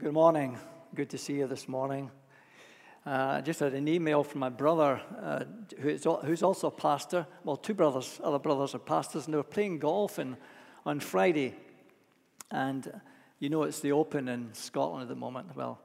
Good morning. Good to see you this morning. Uh, I just had an email from my brother, uh, who's, who's also a pastor. Well, two brothers, other brothers are pastors, and they were playing golf in, on Friday. And you know it's the Open in Scotland at the moment. Well,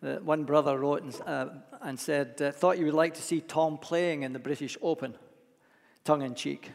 one brother wrote and, uh, and said, uh, Thought you would like to see Tom playing in the British Open, tongue in cheek.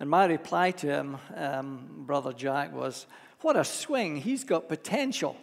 And my reply to him, um, Brother Jack, was, What a swing! He's got potential.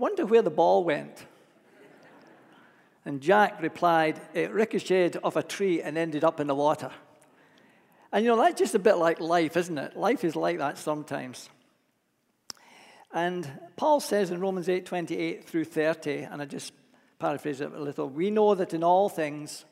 Wonder where the ball went. And Jack replied, It ricocheted off a tree and ended up in the water. And you know, that's just a bit like life, isn't it? Life is like that sometimes. And Paul says in Romans 8 28 through 30, and I just paraphrase it a little we know that in all things,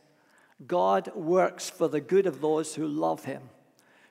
God works for the good of those who love him,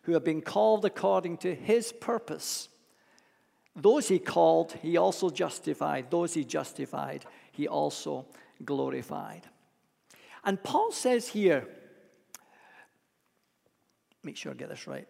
who have been called according to his purpose. Those he called, he also justified. Those he justified, he also glorified. And Paul says here, make sure I get this right.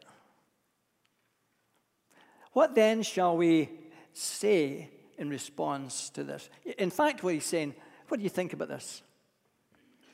What then shall we say in response to this? In fact, what he's saying, what do you think about this?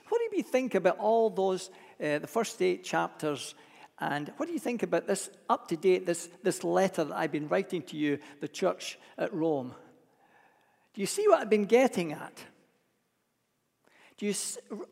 What do you think about all those, uh, the first eight chapters and what do you think about this up to date, this, this letter that I've been writing to you, the church at Rome? Do you see what I've been getting at? Do you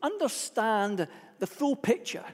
understand the full picture?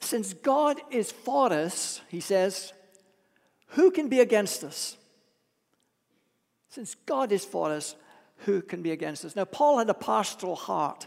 Since God is for us, he says, who can be against us? Since God is for us, who can be against us? Now, Paul had a pastoral heart,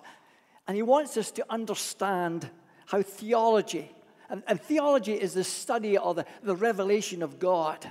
and he wants us to understand how theology, and, and theology is the study or the, the revelation of God,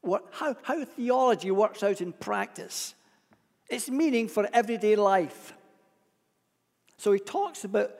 what, how, how theology works out in practice. Its meaning for everyday life. So he talks about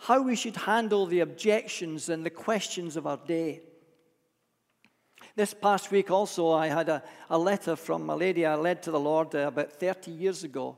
how we should handle the objections and the questions of our day. This past week, also, I had a, a letter from a lady I led to the Lord uh, about 30 years ago.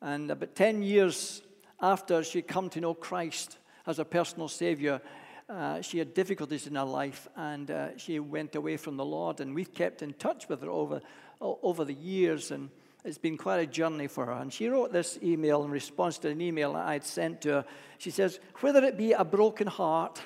And about 10 years after she'd come to know Christ as a personal Savior, uh, she had difficulties in her life and uh, she went away from the Lord. And we've kept in touch with her over, over the years, and it's been quite a journey for her. And she wrote this email in response to an email I'd sent to her. She says, Whether it be a broken heart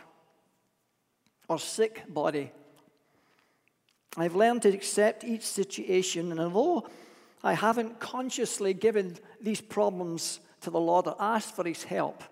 or sick body, I've learned to accept each situation, and although I haven't consciously given these problems to the Lord or asked for his help.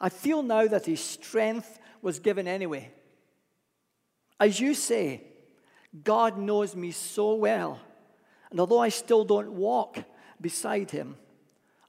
I feel now that his strength was given anyway. As you say, God knows me so well. And although I still don't walk beside him,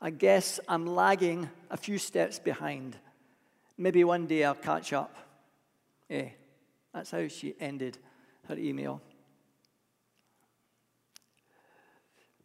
I guess I'm lagging a few steps behind. Maybe one day I'll catch up. Eh, that's how she ended her email.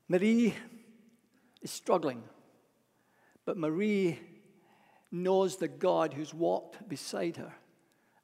Marie is struggling. But Marie knows the God who's walked beside her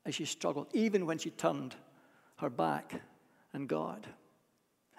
as she struggled, even when she turned her back on God.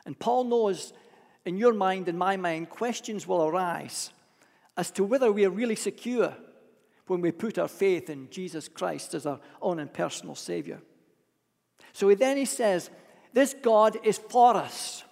And Paul knows in your mind and my mind, questions will arise as to whether we are really secure when we put our faith in Jesus Christ as our own and personal Savior. So then he says, This God is for us.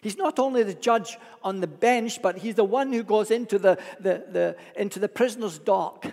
He's not only the judge on the bench, but he's the one who goes into the, the, the, into the prisoner's dock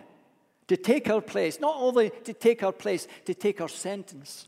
to take our place. Not only to take our place, to take our sentence.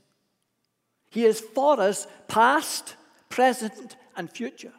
He is for us, past, present, and future.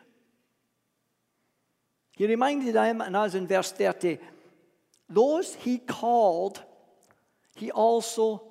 He reminded them and us in verse 30 those he called, he also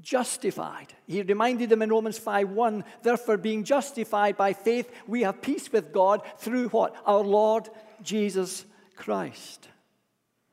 justified. He reminded them in Romans 5 1, therefore, being justified by faith, we have peace with God through what? Our Lord Jesus Christ.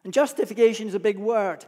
And justification is a big word.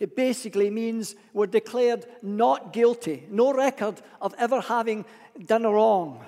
It basically means we're declared not guilty, no record of ever having done a wrong.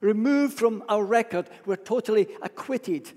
Removed from our record, we're totally acquitted,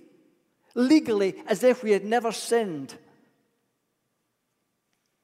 legally as if we had never sinned,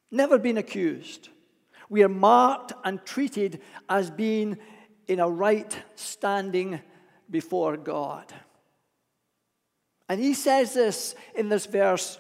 never been accused we are marked and treated as being in a right standing before God. And he says this in this verse,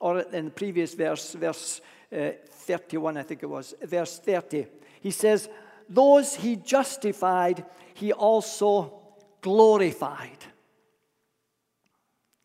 or in the previous verse, verse uh, 31, I think it was, verse 30. He says, those he justified, he also glorified.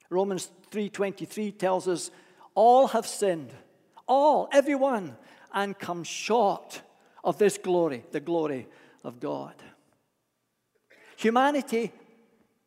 Romans 3:23 tells us all have sinned, all, everyone, and come short of this glory, the glory of God. Humanity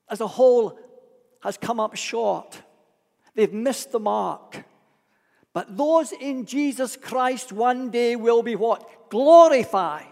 as a whole has come up short. They've missed the mark. But those in Jesus Christ one day will be what? Glorified.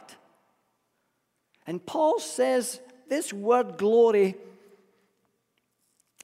And Paul says this word glory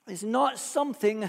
is not something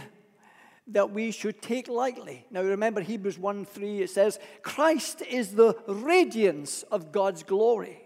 that we should take lightly. Now remember Hebrews 1 3, it says, Christ is the radiance of God's glory.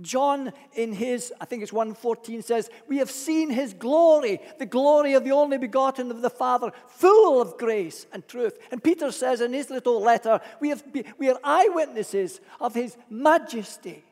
John, in his, I think it's 114, says, We have seen his glory, the glory of the only begotten of the Father, full of grace and truth. And Peter says in his little letter, We, have, we are eyewitnesses of his majesty.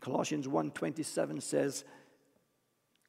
Colossians 1:27 says,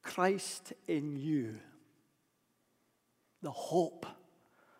Christ in you, the hope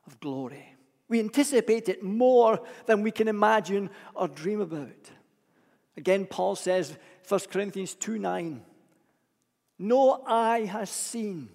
of glory. We anticipate it more than we can imagine or dream about. Again, Paul says, 1 Corinthians 2 9, no eye has seen,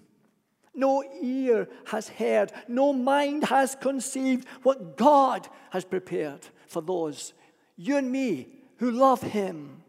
no ear has heard, no mind has conceived what God has prepared for those, you and me, who love Him.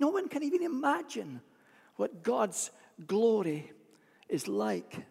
No one can even imagine what God's glory is like.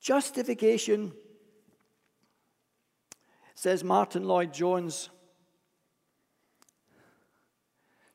Justification says Martyn Lloyd-Jones.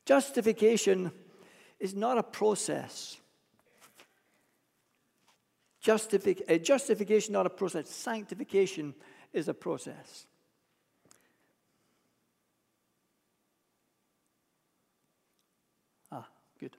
Justification is not a process. Justific- uh, justification not a process. Sanctification is a process. Ah, good.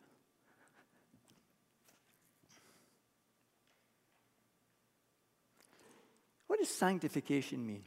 What does sanctification mean?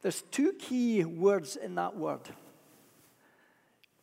There's two key words in that word.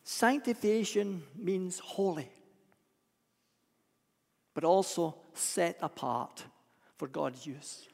Sanctification means holy, but also set apart for God's use.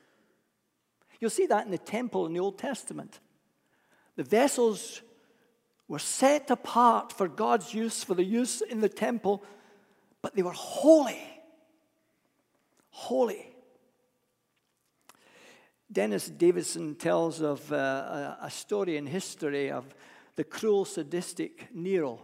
You'll see that in the temple in the Old Testament. The vessels were set apart for God's use, for the use in the temple, but they were holy. Holy. Dennis Davidson tells of uh, a story in history of the cruel, sadistic Nero.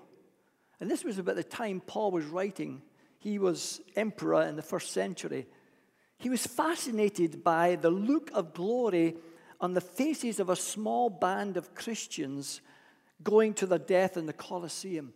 And this was about the time Paul was writing. He was emperor in the first century. He was fascinated by the look of glory on the faces of a small band of Christians going to their death in the Colosseum.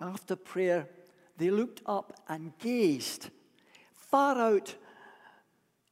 After prayer, they looked up and gazed far out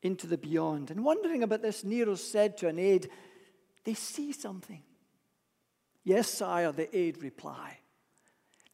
into the beyond. And wondering about this, Nero said to an aide, They see something. Yes, sire, the aide replied.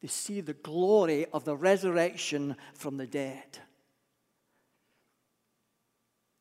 They see the glory of the resurrection from the dead.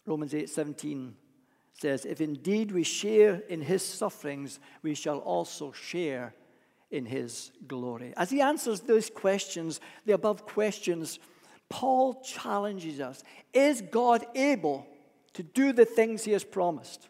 Romans 8 17 says, If indeed we share in his sufferings, we shall also share in his glory. As he answers those questions, the above questions, Paul challenges us Is God able to do the things he has promised?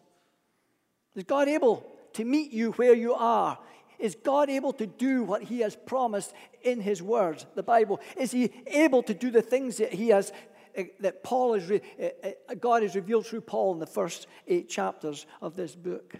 Is God able to meet you where you are? Is God able to do what he has promised in his word, the Bible? Is he able to do the things that he has eh, that Paul is eh, eh, God has revealed through Paul in the first eight chapters of this book?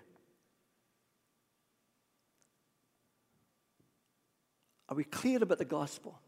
Are we clear about the gospel?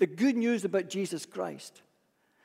The good news about Jesus Christ.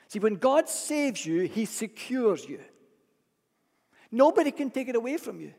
See, when God saves you, He secures you. Nobody can take it away from you.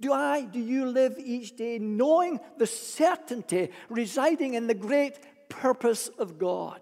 Do I, do you live each day knowing the certainty residing in the great purpose of God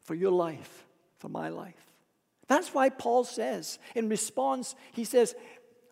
for your life, for my life? That's why Paul says, in response, he says,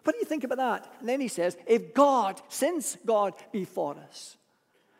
What do you think about that? And then he says, If God, since God be for us,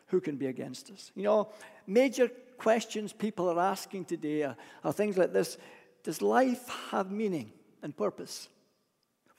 who can be against us? You know, major questions people are asking today are, are things like this Does life have meaning and purpose?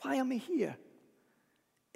Why am I here?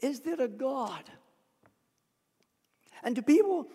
Is there a God? And do people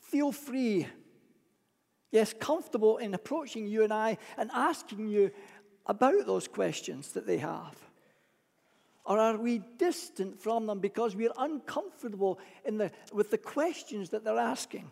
feel free, yes, comfortable in approaching you and I and asking you, about those questions that they have? Or are we distant from them because we're uncomfortable the, with the questions that they're asking?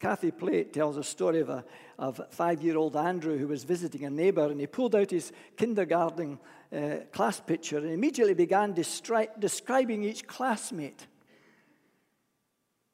Kathy Plate tells a story of a of five year old Andrew who was visiting a neighbor and he pulled out his kindergarten uh, class picture and immediately began destri- describing each classmate.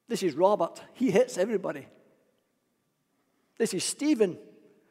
This is Robert, he hits everybody. This is Stephen,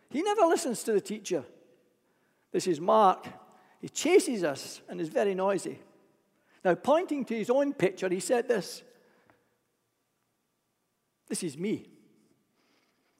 he never listens to the teacher. This is Mark, he chases us and is very noisy. Now, pointing to his own picture, he said this This is me.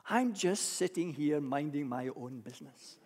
I'm just sitting here minding my own business.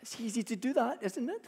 It's easy to do that, isn't it?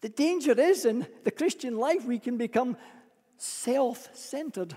The danger is in the Christian life, we can become self centered,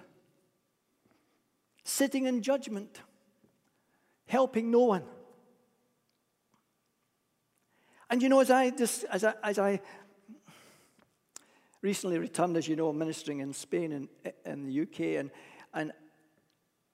sitting in judgment, helping no one. And you know, as I, just, as I, as I recently returned, as you know, ministering in Spain and in the UK, and, and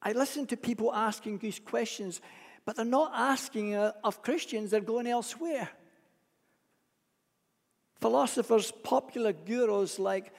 I listen to people asking these questions, but they're not asking uh, of Christians, they're going elsewhere. Philosophers, popular gurus like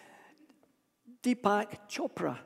Deepak Chopra,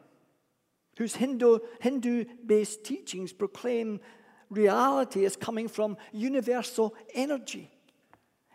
whose Hindu, Hindu based teachings proclaim reality as coming from universal energy.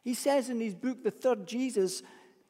He says in his book, The Third Jesus,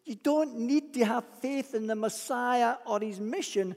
you don't need to have faith in the Messiah or his mission.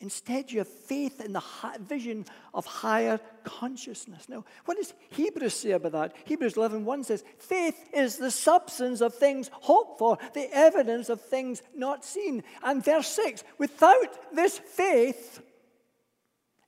Instead, you have faith in the vision of higher consciousness. Now, what does Hebrews say about that? Hebrews 11.1 says, Faith is the substance of things hoped for, the evidence of things not seen. And verse 6, without this faith,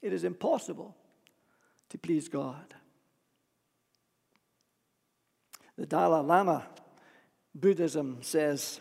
it is impossible to please God. The Dalai Lama Buddhism says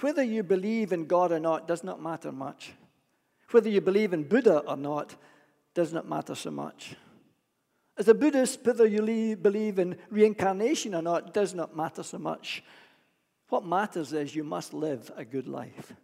whether you believe in God or not does not matter much. Whether you believe in Buddha or not does not matter so much. As a Buddhist, whether you believe in reincarnation or not does not matter so much. What matters is you must live a good life.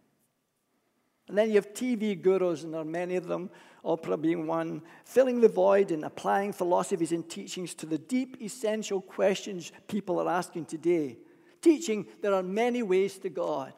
And then you have TV gurus, and there are many of them, Oprah being one, filling the void and applying philosophies and teachings to the deep, essential questions people are asking today teaching there are many ways to God.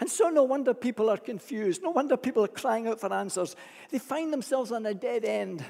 And so, no wonder people are confused. No wonder people are crying out for answers. They find themselves on a dead end,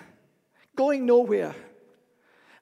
going nowhere.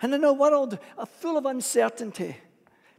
And in a world full of uncertainty,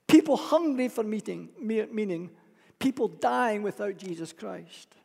people hungry for meeting, meaning, people dying without Jesus Christ.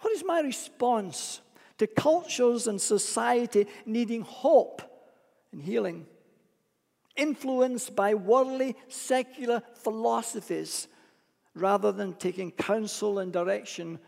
What is my response to cultures and society needing hope and healing? Influenced by worldly, secular philosophies rather than taking counsel and direction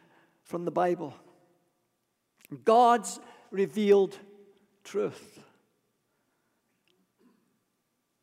from the Bible. God's revealed truth.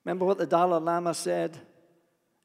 Remember what the Dalai Lama said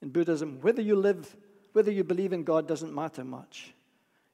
in Buddhism whether you live, whether you believe in God doesn't matter much.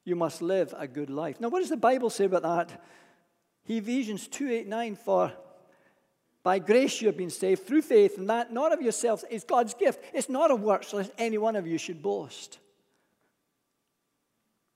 You must live a good life. Now, what does the Bible say about that? Ephesians 2 8 9 for by grace you have been saved through faith, and that not of yourselves is God's gift. It's not of works, lest any one of you should boast.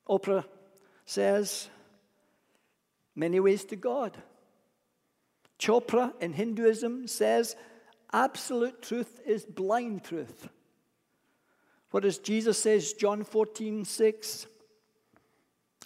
Oprah says, many ways to God. Chopra in Hinduism says, absolute truth is blind truth. What does Jesus says, John 14, 6?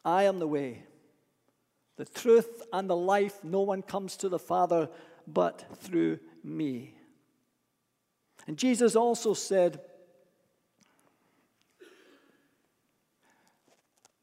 I am the way, the truth, and the life. No one comes to the Father but through me. And Jesus also said,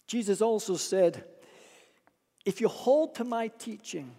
Jesus also said, if you hold to my teaching,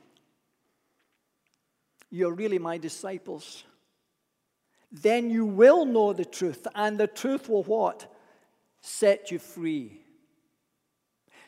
you're really my disciples. Then you will know the truth, and the truth will what? Set you free.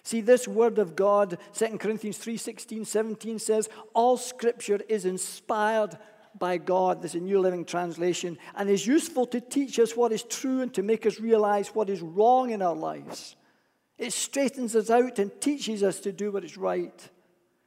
See, this word of God, 2 Corinthians 3 16, 17 says, All scripture is inspired by God. This is a New Living Translation, and is useful to teach us what is true and to make us realize what is wrong in our lives. It straightens us out and teaches us to do what is right.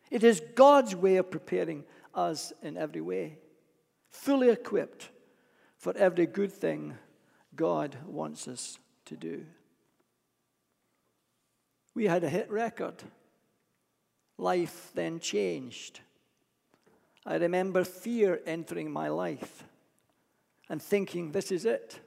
It is God's way of preparing us in every way, fully equipped for every good thing God wants us to do. We had a hit record. life then changed. I remember fear entering my life and thinking, this is it.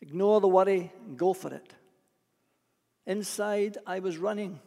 Ignore the worry and go for it. Inside, I was running.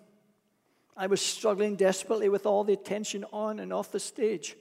I was struggling desperately with all the attention on and off the stage,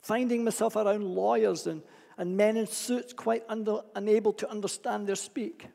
finding myself around lawyers and, and men in suits quite under, unable to understand their speak.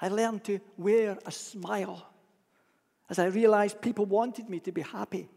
I learned to wear a smile as I realized people wanted me to be happy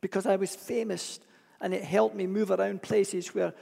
because I was famous and it helped me move around places where,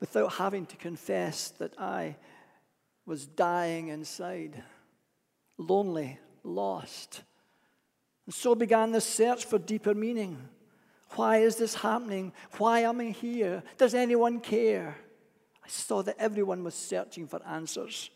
without having to confess that I was dying inside, lonely, lost. And so began the search for deeper meaning. Why is this happening? Why am I here? Does anyone care? I saw that everyone was searching for answers.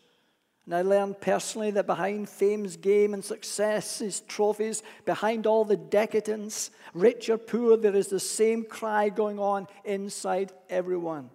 And I learned personally that behind fame's game and success's trophies, behind all the decadence, rich or poor, there is the same cry going on inside everyone.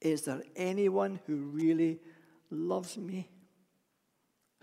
Is there anyone who really loves me?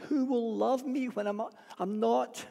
Who will love me when I'm, I'm not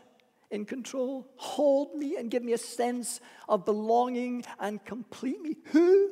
in control? Hold me and give me a sense of belonging and complete me. Who?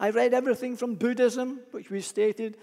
I read everything from Buddhism, which we stated,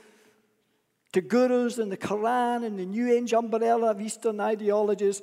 to gurus and the Quran and the New Age umbrella of Eastern ideologies.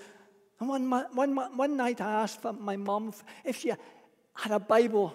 And one, one, one night I asked my mum if she had a Bible.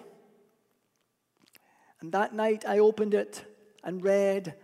And that night I opened it and read.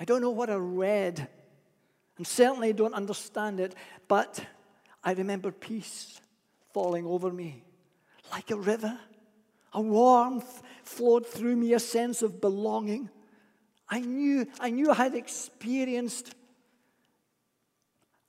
I don't know what I read, and certainly don't understand it, but I remember peace falling over me like a river. A warmth flowed through me, a sense of belonging. I knew, I knew I had experienced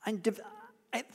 and div-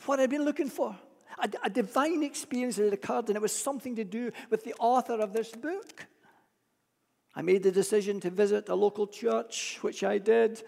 what I'd been looking for. A, a divine experience had occurred, and it was something to do with the author of this book. I made the decision to visit a local church, which I did.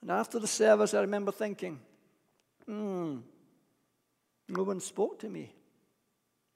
And after the service, I remember thinking, hmm, no one spoke to me.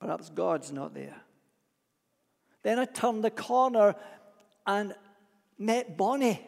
Perhaps God's not there. Then I turned the corner and met Bonnie,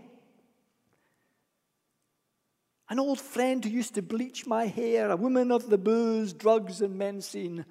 an old friend who used to bleach my hair, a woman of the booze, drugs, and men scene.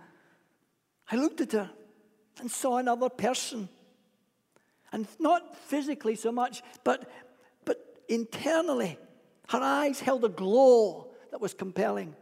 I looked at her and saw another person. And not physically so much, but, but internally. Her eyes held a glow that was compelling.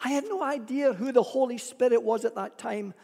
I had no idea who the Holy Spirit was at that time.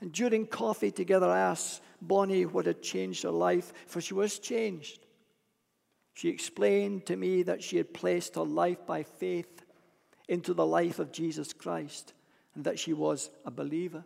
And during coffee together, I asked Bonnie what had changed her life, for she was changed. She explained to me that she had placed her life by faith into the life of Jesus Christ and that she was a believer.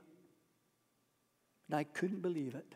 And I couldn't believe it.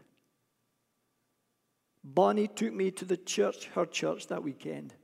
Bonnie took me to the church, her church, that weekend.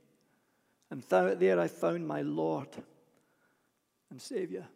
And there I found my Lord and Savior.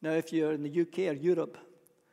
Now, if you're in the UK or Europe,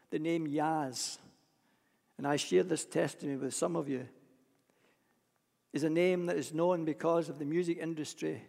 the name Yazz, and I share this testimony with some of you, is a name that is known because of the music industry.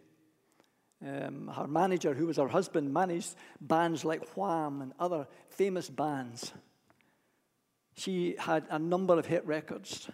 Um, her manager, who was her husband, managed bands like Wham and other famous bands. She had a number of hit records.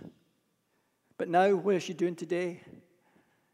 But now, what is she doing today?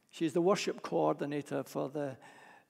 She's the worship coordinator for the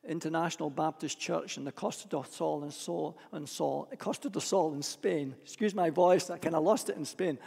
International Baptist Church in the Costa del Sol in, Sol, in Sol, Costa del Sol in Spain. Excuse my voice, I kind of lost it in Spain.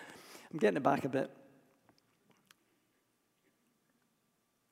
I'm getting it back a bit.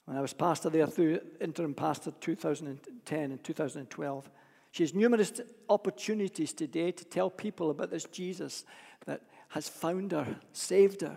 When I was pastor there through interim pastor 2010 and 2012, she has numerous opportunities today to tell people about this Jesus that has found her, saved her,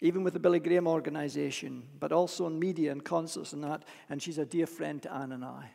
even with the Billy Graham organization, but also in media and concerts and that. And she's a dear friend to Anne and I.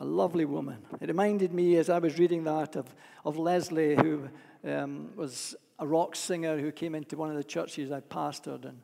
A lovely woman. It reminded me as I was reading that of, of Leslie, who um, was a rock singer who came into one of the churches I pastored, and,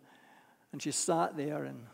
and she sat there and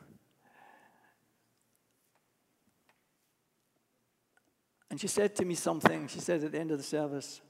And she said to me something. She said at the end of the service,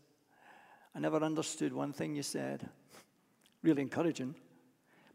I never understood one thing you said. Really encouraging.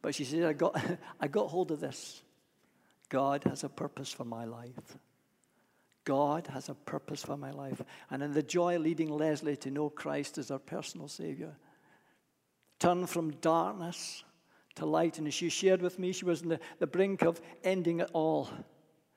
But she said, I got, I got hold of this. God has a purpose for my life. God has a purpose for my life. And in the joy leading Leslie to know Christ as her personal Savior, turn from darkness to light. And as she shared with me, she was on the, the brink of ending it all.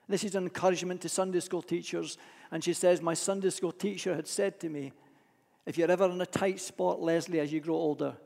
This is an encouragement to Sunday school teachers. And she says, My Sunday school teacher had said to me, If you're ever in a tight spot, Leslie, as you grow older,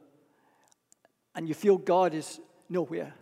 and you feel God is nowhere,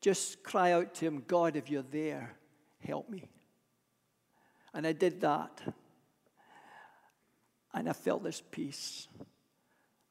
just cry out to Him, God, if you're there, help me. And I did that. And I felt this peace.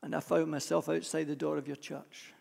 And I found myself outside the door of your church.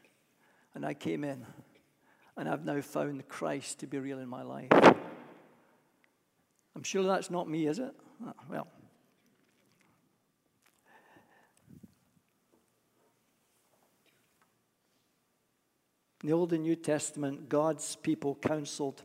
And I came in. And I've now found Christ to be real in my life. I'm sure that's not me, is it? Well. In the Old and New Testament, God's people counseled,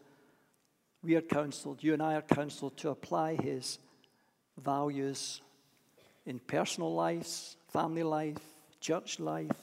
we are counseled, you and I are counseled to apply His values in personal lives, family life, church life.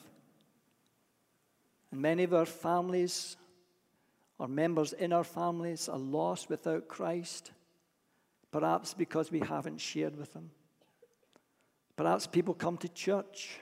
And many of our families, our members in our families, are lost without Christ, perhaps because we haven't shared with them. Perhaps people come to church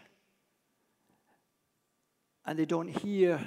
and they don't hear,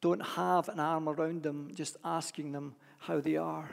don't have an arm around them, just asking them how they are.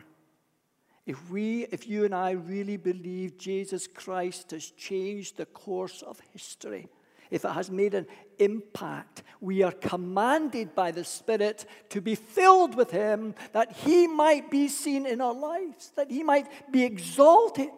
If we, if you and I really believe Jesus Christ has changed the course of history, if it has made an impact, we are commanded by the Spirit to be filled with Him that He might be seen in our lives, that He might be exalted.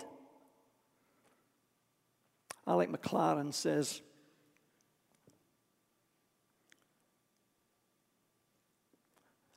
Alec Maclaren says,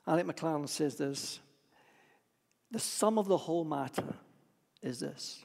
Alec Maclaren says this the sum of the whole matter is this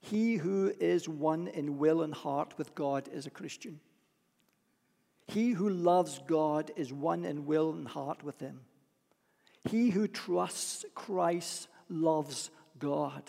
He who is one in will and heart with God is a Christian. He who loves God is one in will and heart with Him. He who trusts Christ loves God.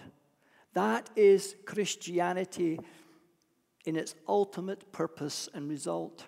That is Christianity in its ultimate purpose and result.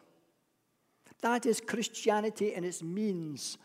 That is Christianity in its means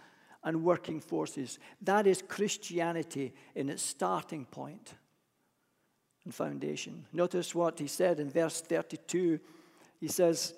and working forces. That is Christianity in its starting point and foundation. Notice what he said in verse 32. He says,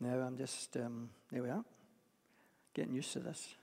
Now I'm just, um, there we are, getting used to this.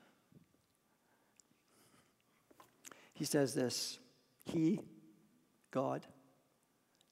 He says this He, God,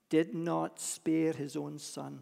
did not spare his own son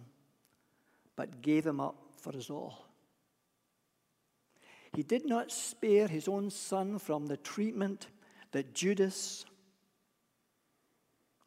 but gave him up for us all. He did not spare his own son from the treatment that Judas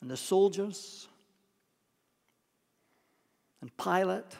and the soldiers and Pilate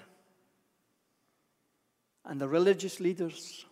and the religious leaders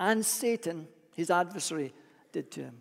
and Satan, his adversary, did to him.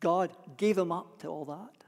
God gave him up to all that.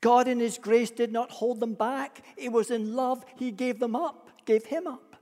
God, in His grace, did not hold them back. It was in love He gave them up, gave Him up.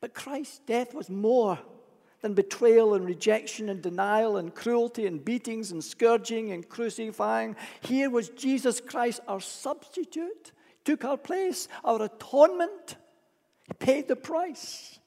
But Christ's death was more than betrayal and rejection and denial and cruelty and beatings and scourging and crucifying. Here was Jesus Christ, our substitute, took our place, our atonement. He paid the price.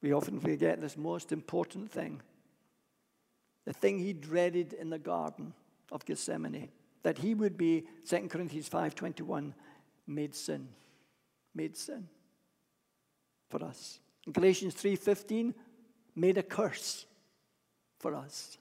We often forget this most important thing the thing he dreaded in the Garden of Gethsemane, that he would be, 2 Corinthians 5.21, made sin. Made sin for us. In Galatians 3.15, made a curse for us.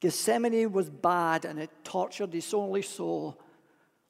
Gethsemane was bad and it tortured his only soul.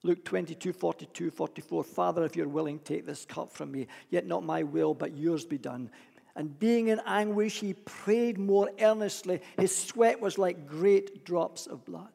Luke 22, 42, 44. Father, if you're willing, take this cup from me. Yet not my will, but yours be done. And being in anguish, he prayed more earnestly. His sweat was like great drops of blood.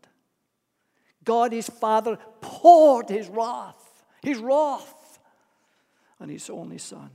God, his Father, poured his wrath, his wrath on his only Son.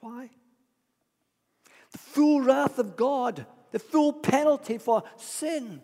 Why? The full wrath of God, the full penalty for sin,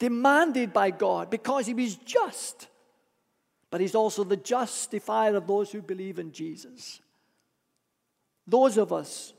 demanded by God because he was just. But he's also the justifier of those who believe in Jesus. Those of us,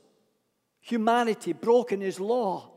humanity, broken his law,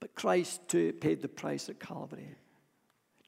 but Christ too paid the price at Calvary.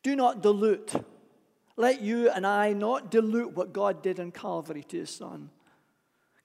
Do not dilute. Let you and I not dilute what God did in Calvary to his son.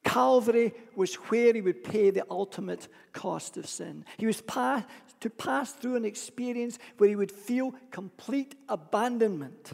Calvary was where he would pay the ultimate cost of sin. He was pass, to pass through an experience where he would feel complete abandonment,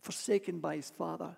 forsaken by his Father.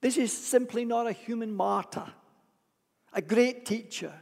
This is simply not a human martyr, a great teacher,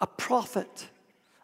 a prophet,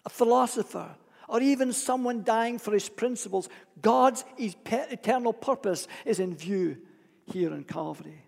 a philosopher, or even someone dying for his principles. God's eternal purpose is in view here in Calvary.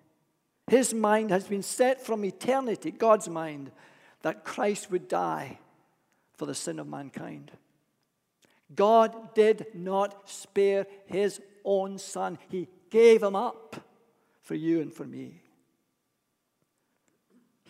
His mind has been set from eternity, God's mind, that Christ would die for the sin of mankind. God did not spare his own son, he gave him up for you and for me.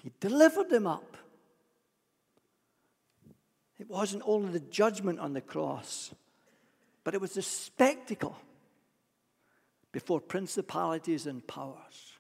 He delivered him up. It wasn't only the judgment on the cross, but it was the spectacle before principalities and powers.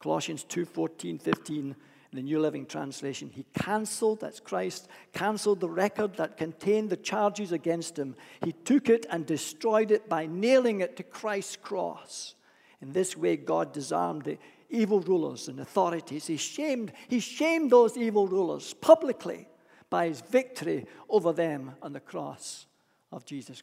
Colossians 2 14, 15, in the New Living Translation. He canceled, that's Christ, canceled the record that contained the charges against him. He took it and destroyed it by nailing it to Christ's cross. In this way, God disarmed the evil rulers and authorities. He shamed, he shamed those evil rulers publicly by his victory over them on the cross of Jesus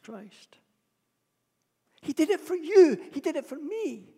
Christ. He did it for you, he did it for me.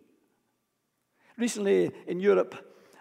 Recently in Europe,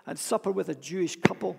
I had supper with a Jewish couple,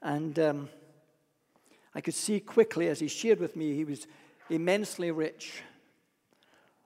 and um, I could see quickly as he shared with me, he was immensely rich.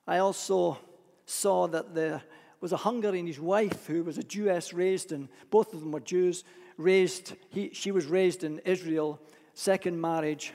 I also saw that there was a Hungarian and his wife who was a Jewess raised, and both of them were Jews, raised, he, she was raised in Israel, second marriage,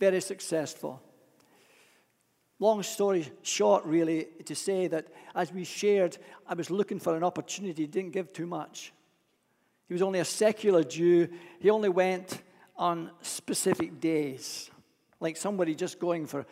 very successful. Long story short, really, to say that as we shared, I was looking for an opportunity, didn't give too much. He was only a secular Jew. He only went on specific days, like somebody just going for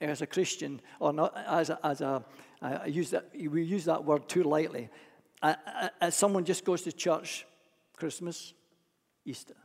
as a Christian or not as a, as a I use that we use that word too lightly. As someone just goes to church, Christmas, Easter.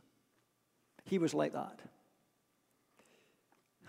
He was like that.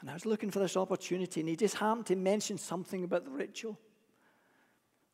And I was looking for this opportunity, and he just happened to mention something about the ritual.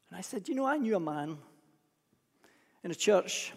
And I said, You know, I knew a man in a church.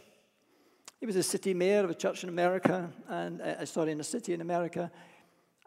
He was a city mayor of a church in America, and uh, sorry, in a city in America.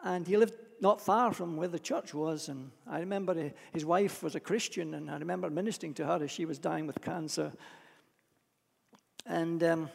And he lived not far from where the church was. And I remember his wife was a Christian, and I remember ministering to her as she was dying with cancer. And um,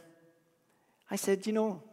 I said, You know,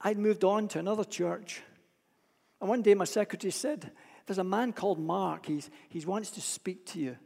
I'd moved on to another church. And one day my secretary said, There's a man called Mark. He's, he wants to speak to you.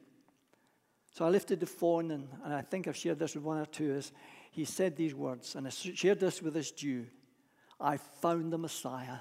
So I lifted the phone, and, and I think I've shared this with one or two. Is he said these words, and I shared this with this Jew I found the Messiah.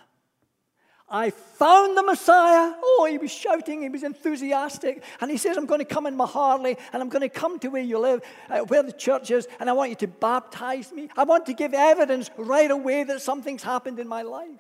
I found the Messiah. Oh, he was shouting, he was enthusiastic. And he says, I'm going to come in my Harley and I'm going to come to where you live, uh, where the church is, and I want you to baptize me. I want to give evidence right away that something's happened in my life.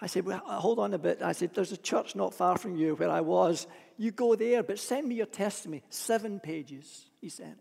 I said, Well, hold on a bit. I said, There's a church not far from you where I was. You go there, but send me your testimony. Seven pages, he said.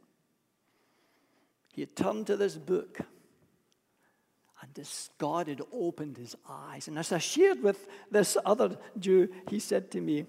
He had turned to this book, and this God had opened his eyes. And as I shared with this other Jew, he said to me,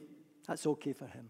That's okay for him.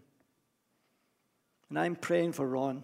And I'm praying for Ron.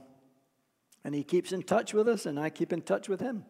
And he keeps in touch with us, and I keep in touch with him.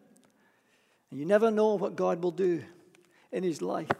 And you never know what God will do in his life.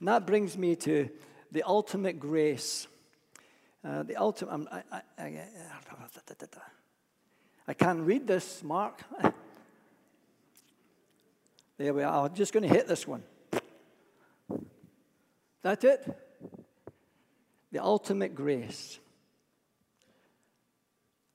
And that brings me to the ultimate grace. Uh, the ultimate. I, I, I, I can't read this, Mark. There we are. I'm just going to hit this one. That's it. The ultimate grace.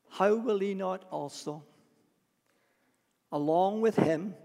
How will he not also, along with him,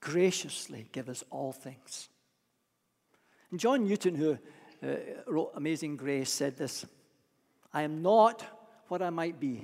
graciously give us all things. And John Newton, who uh, wrote Amazing Grace, said this I am not what I might be.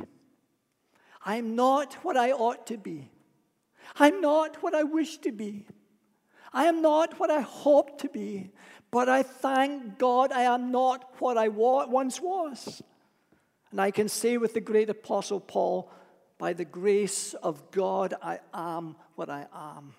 I am not what I ought to be. I'm not what I wish to be. I am not what I hope to be. But I thank God I am not what I once was. And I can say with the great apostle Paul, by the grace of God, I am what I am.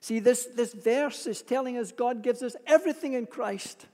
See, this, this verse is telling us God gives us everything in Christ.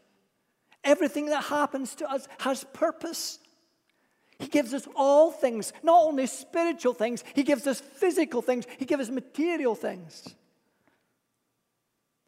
Everything that happens to us has purpose. He gives us all things, not only spiritual things, He gives us physical things, He gives us material things.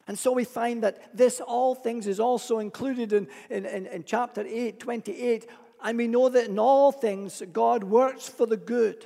And so we find that this all things is also included in, in, in, in, chapter 8, 28. And we know that in all things, God works for the good.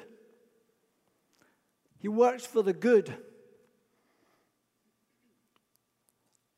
He works for the good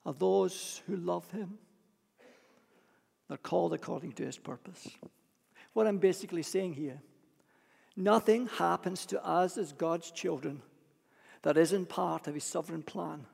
of those who love Him. They're called according to His purpose. What I'm basically saying here nothing happens to us as God's children that isn't part of His sovereign plan.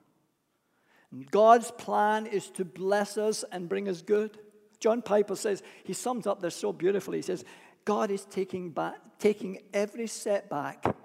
And God's plan is to bless us and bring us good. John Piper says, he sums up this so beautifully. He says, God is taking, back, taking every setback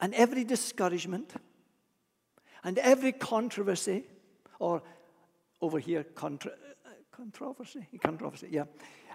and every discouragement and every controversy, or over here, contra- controversy, controversy, yeah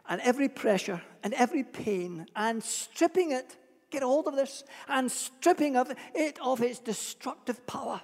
and every pressure and every pain and stripping it, get hold of this, and stripping of it of its destructive power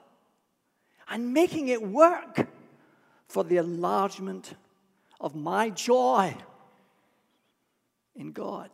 and making it work for the enlargement of my joy in God.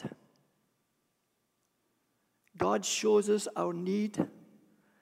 God shows us our need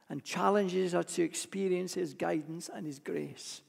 and challenges us to experience His guidance and His grace.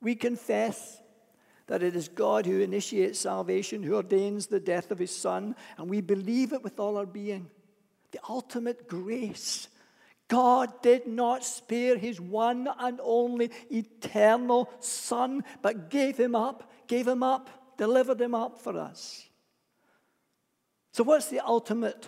We confess that it is God who initiates salvation, who ordains the death of his Son, and we believe it with all our being. The ultimate grace. God did not spare his one and only eternal Son, but gave him up, gave him up, delivered him up for us. So, what's the ultimate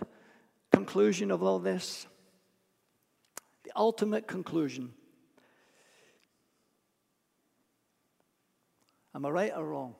conclusion of all this? The ultimate conclusion Am I right or wrong?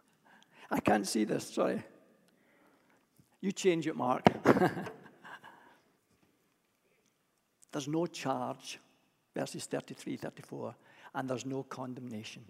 I can't see this, sorry. You change it, Mark. there's no charge, verses 33, 34, and there's no condemnation.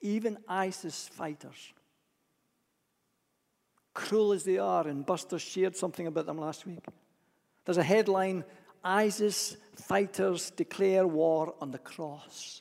Even ISIS fighters, cruel as they are, and Buster shared something about them last week. There's a headline ISIS fighters declare war on the cross.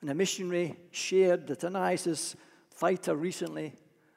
And a missionary shared that an ISIS fighter recently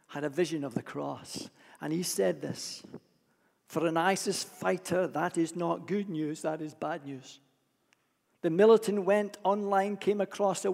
had a vision of the cross. And he said this For an ISIS fighter, that is not good news, that is bad news. The militant went online, came across a,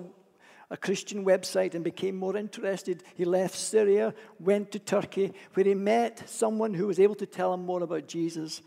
a Christian website, and became more interested. He left Syria, went to Turkey, where he met someone who was able to tell him more about Jesus.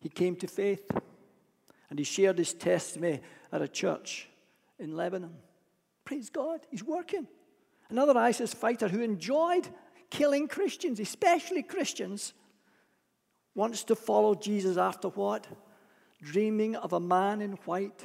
He came to faith, and he shared his testimony at a church in Lebanon. Praise God, he's working. Another ISIS fighter who enjoyed killing Christians, especially Christians, wants to follow Jesus after what? Dreaming of a man in white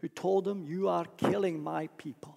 who told him, You are killing my people.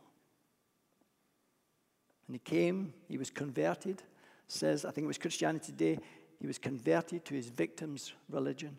And he came, he was converted, says, I think it was Christianity Today, he was converted to his victim's religion.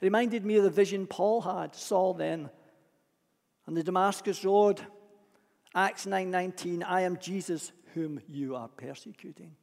It reminded me of the vision Paul had, Saul then on the Damascus Road, Acts 9:19, I am Jesus whom you are persecuting.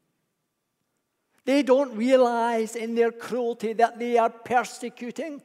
They don't realize in their cruelty that they are persecuting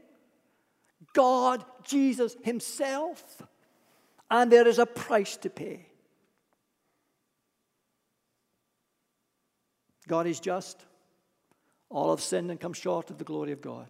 God, Jesus Himself. And there is a price to pay. God is just. All have sinned and come short of the glory of God.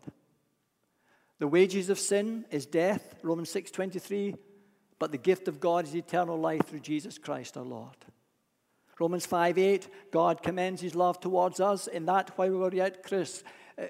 The wages of sin is death, Romans 6:23. But the gift of God is eternal life through Jesus Christ our Lord. Romans 5 8, God commends his love towards us in that while we were yet Chris, uh,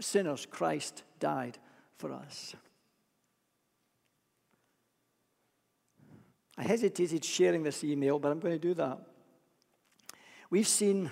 sinners, Christ died for us. I hesitated sharing this email, but I'm going to do that. We've seen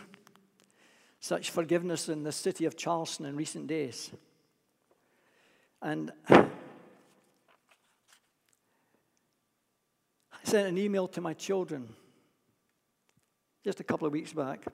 such forgiveness in the city of Charleston in recent days. And sent an email to my children just a couple of weeks back.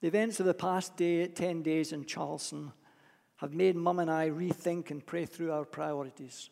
The events of the past day, 10 days in Charleston have made Mum and I rethink and pray through our priorities.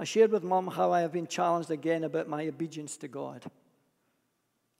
I shared with Mum how I have been challenged again about my obedience to God.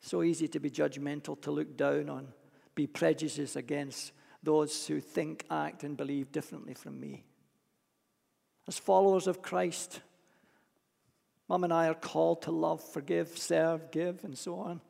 So easy to be judgmental, to look down on, be prejudiced against those who think, act, and believe differently from me. As followers of Christ, Mum and I are called to love, forgive, serve, give, and so on.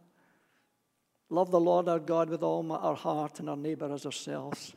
Love the Lord our God with all our heart and our neighbor as ourselves.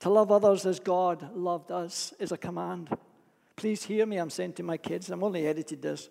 To love others as God loved us is a command. Please hear me, I'm saying to my kids, I'm only edited this.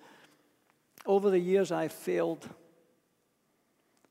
Over the years, I've failed.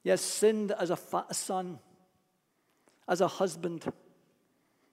Yes, sinned as a, fa- son, as a husband,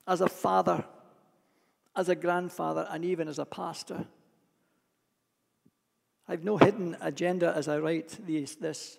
as a father, as a grandfather, and even as a pastor. I've no hidden agenda as I write these, this.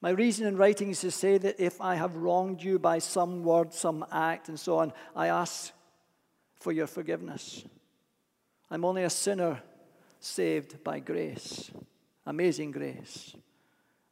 My reason in writing is to say that if I have wronged you by some word, some act, and so on, I ask for your forgiveness. I'm only a sinner saved by grace, amazing grace.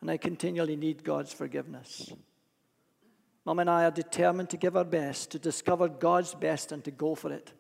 And I continually need God's forgiveness. Mum and I are determined to give our best, to discover God's best, and to go for it.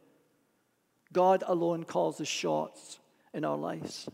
God alone calls the shots in our lives.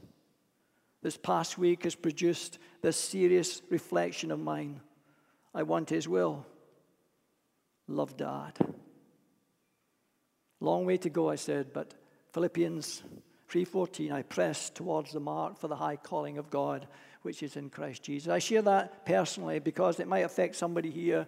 This past week has produced this serious reflection of mine. I want His will. Love Dad. Long way to go, I said, but Philippians 3:14, I press towards the mark for the high calling of God, which is in Christ Jesus. I share that personally because it might affect somebody here.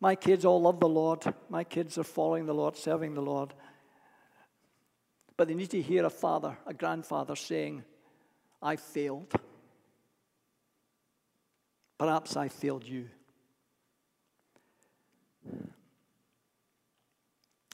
My kids all love the Lord. My kids are following the Lord, serving the Lord. But they need to hear a father, a grandfather saying, I failed. Perhaps I failed you.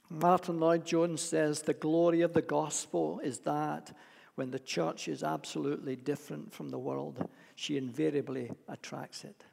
Martyn Lloyd-Jones says the glory of the gospel is that when the church is absolutely different from the world, she invariably attracts it.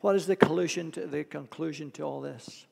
What is the conclusion to, the conclusion to all this?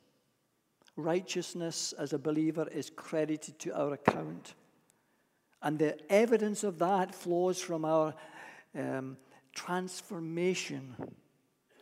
Righteousness as a believer is credited to our account. And the evidence of that flows from our um, transformation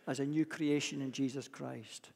as a new creation in Jesus Christ.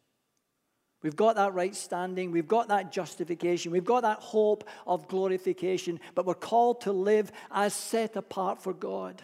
We've got that right standing, we've got that justification, we've got that hope of glorification, but we're called to live as set apart for God.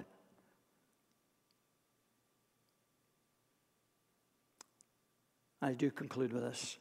I do conclude with this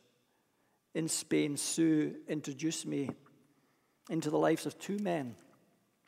in Spain, Sue introduced me into the lives of two men,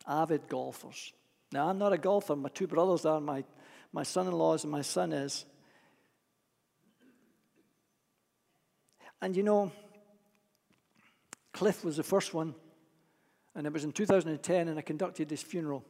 avid golfers. Now, I'm not a golfer. My two brothers are, my, my son in laws and my son is. And you know, Cliff was the first one, and it was in 2010, and I conducted his funeral.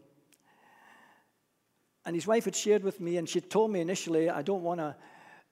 And his wife had shared with me, and she told me initially, I don't want to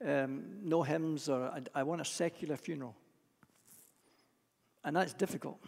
um, know hymns or I, I want a secular funeral. And that's difficult.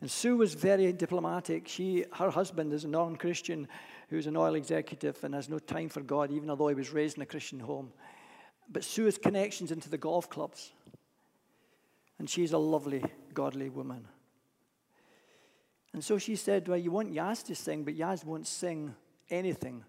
And Sue was very diplomatic. She, her husband is a non Christian who's an oil executive and has no time for God, even although he was raised in a Christian home. But Sue has connections into the golf clubs. And she's a lovely, godly woman. And so she said, Well, you want Yazz to sing, but Yazz won't sing anything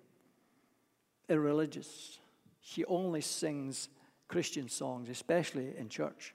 irreligious. She only sings Christian songs, especially in church.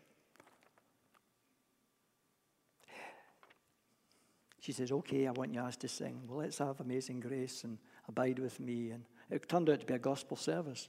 She says, Okay, I want Yazz to sing. Well, let's have Amazing Grace and Abide with Me. And it turned out to be a gospel service.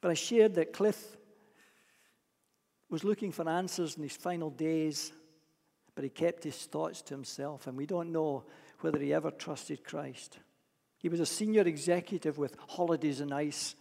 But I shared that Cliff was looking for answers in his final days, but he kept his thoughts to himself. And we don't know whether he ever trusted Christ. He was a senior executive with Holidays on Ice.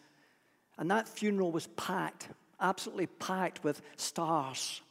And that funeral was packed, absolutely packed with stars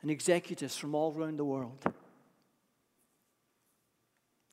and executives from all around the world.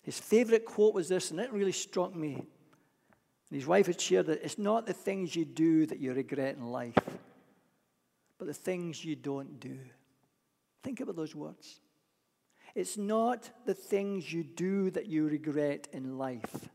His favorite quote was this, and it really struck me. And his wife had shared that it's not the things you do that you regret in life, but the things you don't do. Think about those words. It's not the things you do that you regret in life,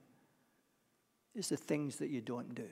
it's the things that you don't do.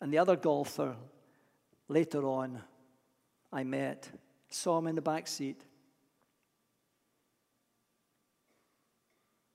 And the other golfer, later on, I met, saw him in the back seat.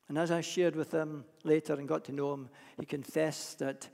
And as I shared with him later and got to know him, he confessed that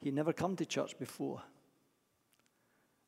he'd never come to church before.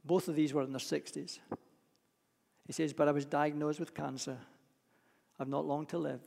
Both of these were in their 60s. He says, But I was diagnosed with cancer. I've not long to live.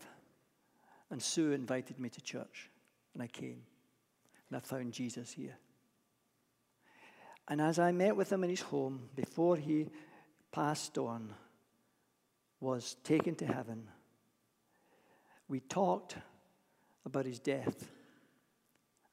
And Sue invited me to church, and I came. And I found Jesus here. And as I met with him in his home before he passed on, was taken to heaven, we talked about his death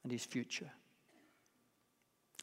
and his future.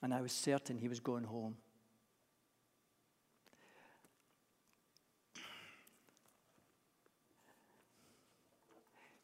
And I was certain he was going home.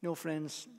No, friends,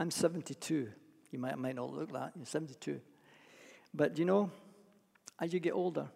I'm 72. You might, might not look that. You're 72. But you know, as you get older,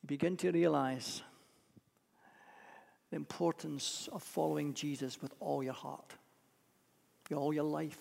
you begin to realize the importance of following Jesus with all your heart, all your life,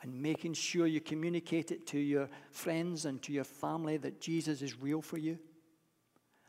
and making sure you communicate it to your friends and to your family that Jesus is real for you.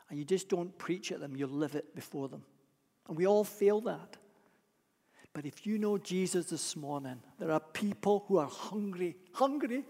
And you just don't preach at them, you live it before them. And we all fail that. But if you know Jesus this morning, there are people who are hungry, hungry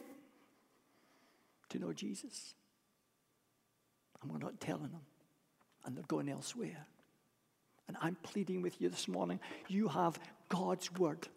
to know Jesus. And we're not telling them. And they're going elsewhere. And I'm pleading with you this morning you have God's word.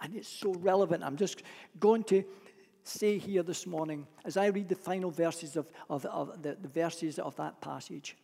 And it's so relevant. I'm just going to say here this morning, as I read the final verses of, of, of the, the verses of that passage,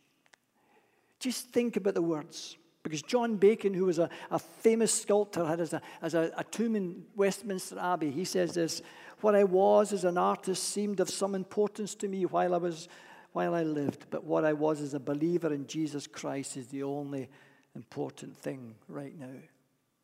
just think about the words. Because John Bacon, who was a, a famous sculptor, had as, a, as a, a tomb in Westminster Abbey, he says this What I was as an artist seemed of some importance to me while I, was, while I lived, but what I was as a believer in Jesus Christ is the only important thing right now.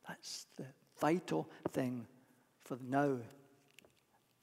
That's the vital thing for now,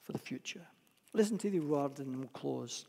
for the future. Listen to the word and we'll close.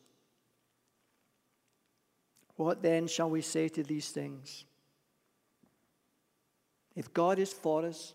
What then shall we say to these things? If God is for us,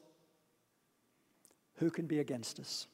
who can be against us?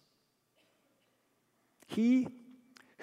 He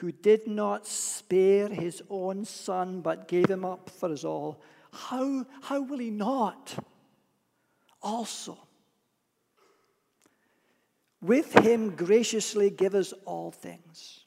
who did not spare his own son but gave him up for us all, how, how will he not also with him graciously give us all things?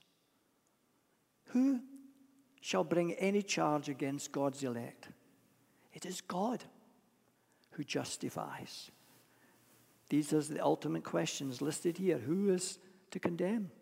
Who shall bring any charge against God's elect? It is God who justifies. These are the ultimate questions listed here. Who is to condemn?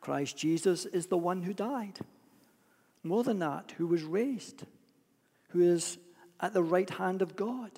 Christ Jesus is the one who died. More than that, who was raised, who is at the right hand of God,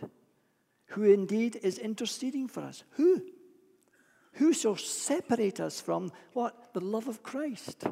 who indeed is interceding for us. Who? Who shall separate us from what? The love of Christ.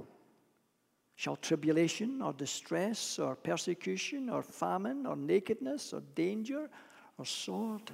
Shall tribulation or distress or persecution or famine or nakedness or danger or sword.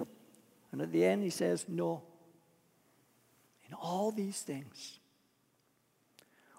And at the end, he says, No. In all these things,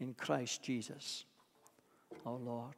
in Christ Jesus, our Lord.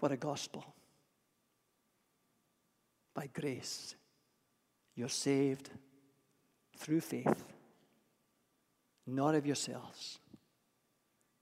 What a gospel. By grace, you're saved through faith, not of yourselves.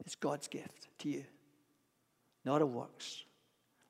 It's God's gift to you, not of works,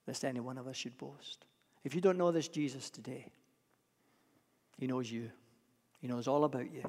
lest any one of us should boast. If you don't know this Jesus today, he knows you. He knows all about you.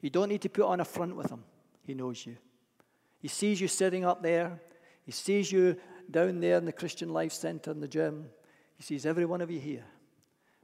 You don't need to put on a front with him. He knows you. He sees you sitting up there. He sees you down there in the Christian Life Center in the gym. He sees every one of you here.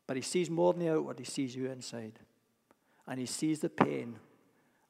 But he sees more than the outward, he sees you inside. And he sees the pain,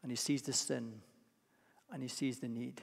and he sees the sin, and he sees the need.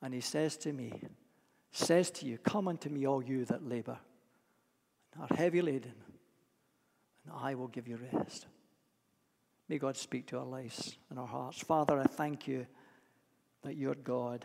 And he says to me, says to you, Come unto me, all you that labor and are heavy laden, and I will give you rest. May God speak to our lives and our hearts. Father, I thank you that you're God,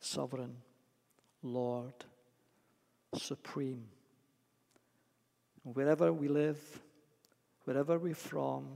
sovereign, Lord, supreme. Wherever we live, wherever we're from,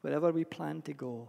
wherever we plan to go,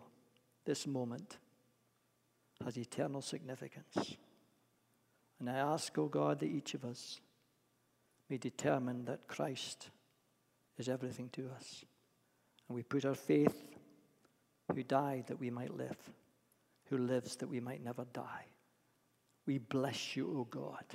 this moment has eternal significance. And I ask, O oh God, that each of us may determine that Christ is everything to us. And we put our faith, who died that we might live, who lives that we might never die, We bless you, O God.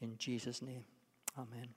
In Jesus' name, amen.